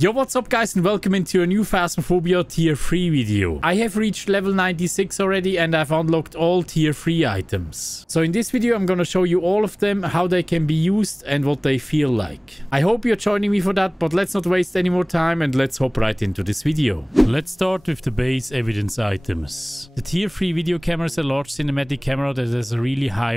Yo, what's up guys and welcome into a new Phasmophobia tier 3 video. I have reached level 96 already and I've unlocked all tier 3 items. So in this video I'm gonna show you all of them, how they can be used and what they feel like. I hope you're joining me for that, but let's not waste any more time and let's hop right into this video. Let's start with the base evidence items. The tier 3 video camera is a large cinematic camera that has a really high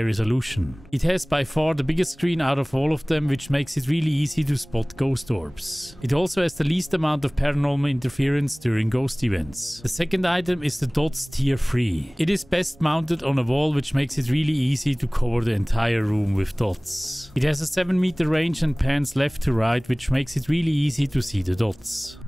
resolution. It has by far the biggest screen out of all of them which makes it really easy to spot ghost orbs. It also has the least amount of paranormal interference during ghost events. The second item is the DOTS Tier 3. It is best mounted on a wall which makes it really easy to cover the entire room with dots. It has a 7 meter range and pans left to right which makes it really easy to see the dots.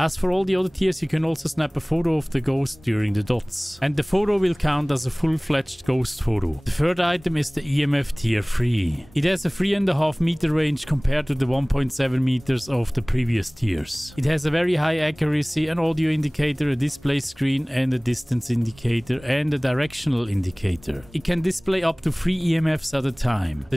As for all the other tiers, you can also snap a photo of the ghost during the dots. And the photo will count as a full-fledged ghost photo. The third item is the EMF tier 3. It has a 3.5 meter range compared to the 1.7 meters of the previous tiers. It has a very high accuracy, an audio indicator, a display screen and a distance indicator and a directional indicator. It can display up to 3 EMFs at a time. The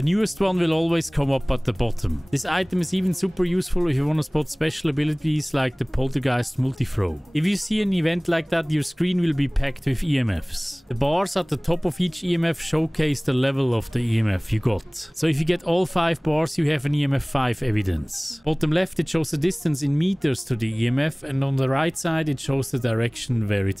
newest one will always come up at the bottom. This item is even super useful if you want to spot special abilities like the Poltergeist multi-throw. If you see an event like that, your screen will be packed with EMFs. The bars at the top of each EMF showcase the level of the EMF you got. So if you get all 5 bars, you have an EMF 5 evidence. Bottom left, it shows the distance in meters to the EMF and on the right side, it shows the direction where it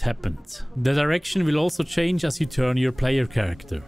happened. The direction will also change as you turn your player character.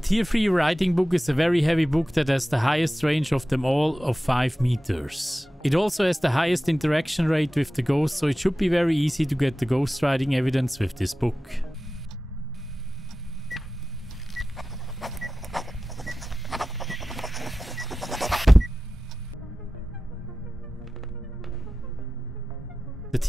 The tier 3 writing book is a very heavy book that has the highest range of them all of 5 meters. It also has the highest interaction rate with the ghost so it should be very easy to get the ghost writing evidence with this book.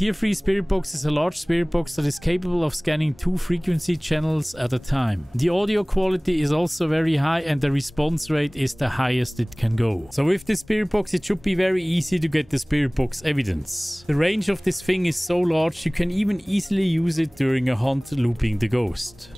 Tier 3 Spirit Box is a large spirit box that is capable of scanning two frequency channels at a time. The audio quality is also very high and the response rate is the highest it can go. So with this spirit box it should be very easy to get the spirit box evidence. The range of this thing is so large you can even easily use it during a hunt looping the ghost.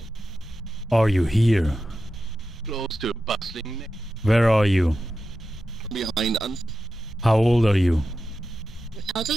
Are you here? Close to bustling. Where are you? Behind us. How old are you? I'll do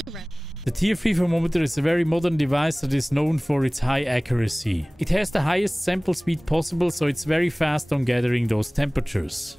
the. Tier 3 thermometer is a very modern device that is known for its high accuracy. It has the highest sample speed possible so it's very fast on gathering those temperatures.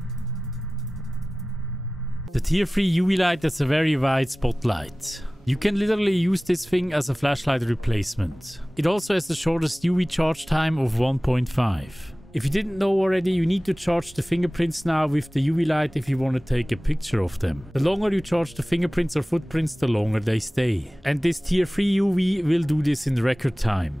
The Tier 3 UV light has a very wide spotlight. You can literally use this thing as a flashlight replacement. It also has the shortest UV charge time of 1.5. If you didn't know already, you need to charge the fingerprints now with the UV light if you want to take a picture of them. The longer you charge the fingerprints or footprints, the longer they stay. And this tier 3 UV will do this in record time.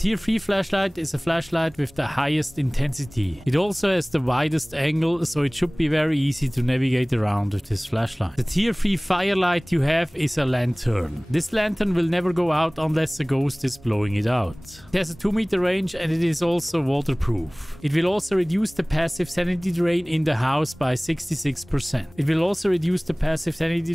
Tier 3 flashlight is a flashlight with the highest intensity. It also has the widest angle, so it should be very easy to navigate around with this flashlight. The tier 3 firelight you have is a lantern. This lantern will never go out unless a ghost is blowing it out. It has a 2 meter range and it is also waterproof. It will also reduce the passive sanity drain in the house by 66%. It will also reduce the passive sanity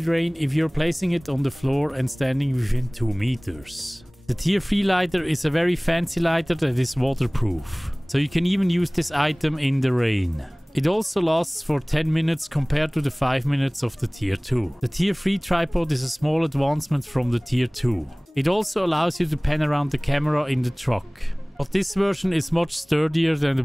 drain if you're placing it on the floor and standing within 2 meters. The tier 3 lighter is a very fancy lighter that is waterproof. So you can even use this item in the rain. It also lasts for 10 minutes compared to the 5 minutes of the tier 2. The tier 3 tripod is a small advancement from the tier 2. It also allows you to pan around the camera in the truck. But this version is much sturdier than the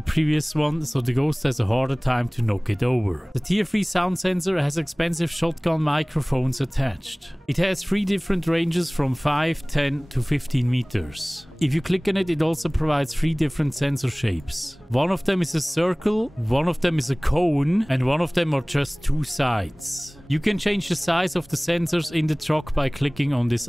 previous one, so the Ghost has a harder time to knock it over. The tier 3 sound sensor has expensive shotgun microphones attached. It has three different ranges from 5, 10 to 15 meters. If you click on it, it also provides three different sensor shapes. One of them is a circle, one of them is a cone, and one of them are just two sides. You can change the size of the sensors in the truck by clicking on this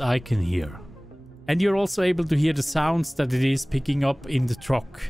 icon here. And you're also able to hear the sounds that it is picking up in the truck.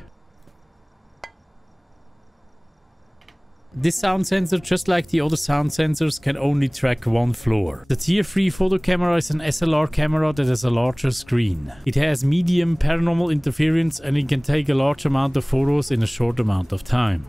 This sound sensor, just like the other sound sensors, can only track one floor. The Tier 3 photo camera is an SLR camera that has a larger screen. It has medium paranormal interference and it can take a large amount of photos in a short amount of time.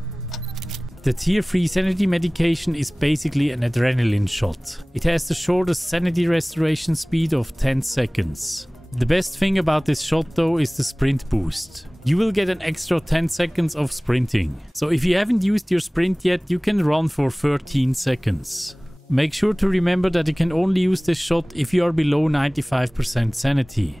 The tier 3 sanity medication is basically an adrenaline shot. It has the shortest sanity restoration speed of 10 seconds. The best thing about this shot though is the sprint boost. You will get an extra 10 seconds of sprinting. So if you haven't used your sprint yet, you can run for 13 seconds. Make sure to remember that you can only use this shot if you are below 95% sanity.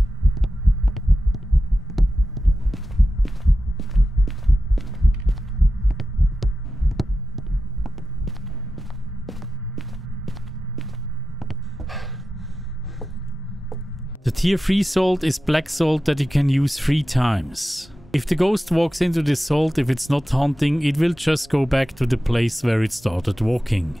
Tier 3 salt is black salt that you can use 3 times. If the ghost walks into this salt, if it's not hunting, it will just go back to the place where it started walking.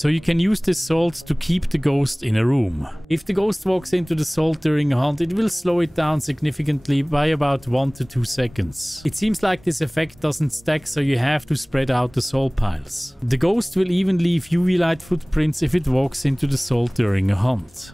So you can use this salt to keep the ghost in a room. If the ghost walks into the salt during a hunt, it will slow it down significantly by about 1 to 2 seconds. It seems like this effect doesn't stack, so you have to spread out the salt piles. The ghost will even leave UV light footprints if it walks into the salt during a hunt.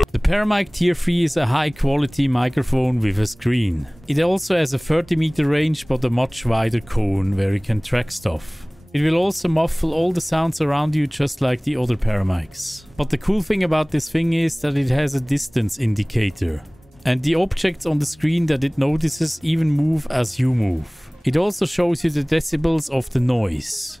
Paramic Tier 3 is a high quality microphone with a screen. It also has a 30 meter range but a much wider cone where you can track stuff. It will also muffle all the sounds around you just like the other Paramics. But the cool thing about this thing is that it has a distance indicator. And the objects on the screen that it notices even move as you move. It also shows you the decibels of the noise.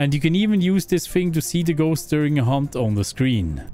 And you can even use this thing to see the ghost during a hunt on the screen.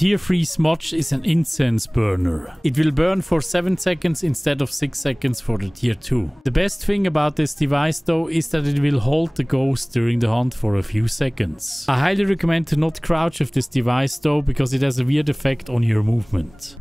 Tier 3 smudge is an incense burner. It will burn for 7 seconds instead of 6 seconds for the tier 2. The best thing about this device though is that it will hold the ghost during the hunt for a few seconds. I highly recommend to not crouch with this device though because it has a weird effect on your movement.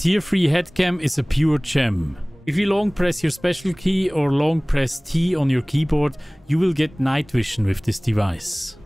tier 3 headcam is a pure gem. If you long press your special key or long press T on your keyboard, you will get night vision with this device.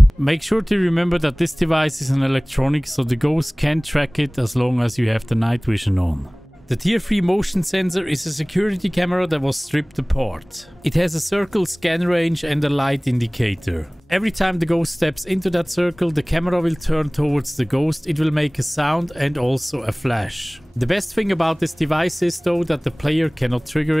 Make sure to remember that this device is an electronic so the ghost can track it as long as you have the night vision on. The Tier 3 motion sensor is a security camera that was stripped apart. It has a circle scan range and a light indicator. Every time the ghost steps into that circle, the camera will turn towards the ghost, it will make a sound and also a flash. The best thing about this device is though that the player cannot trigger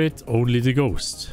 it, only the ghost.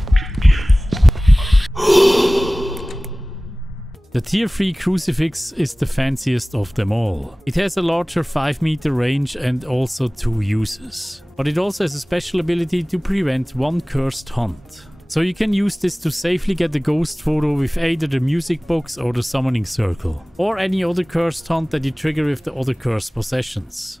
The Tier 3 crucifix is the fanciest of them all. It has a larger 5 meter range and also 2 uses. But it also has a special ability to prevent one cursed hunt. So you can use this to safely get the ghost photo with either the music box or the summoning circle. Or any other cursed hunt that you trigger with the other cursed possessions.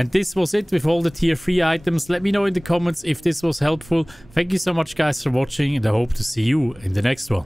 And this was it with all the tier 3 items. Let me know in the comments if this was helpful. Thank you so much guys for watching and I hope to see you in the next one.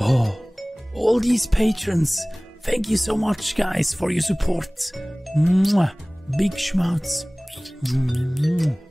Oh, all these patrons. Thank you so much guys for your support. Mwah. Big schmouts. Mwah.